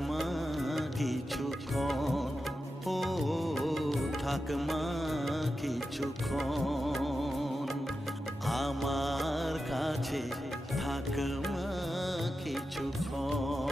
থাকমা কিছুক্ষণ ও থাকমা কিছুক্ষণ আমার কাছে থাকমা কিছুক্ষণ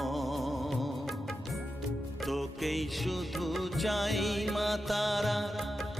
তোকেই শুধু চাই মা তারা,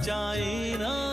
চাই না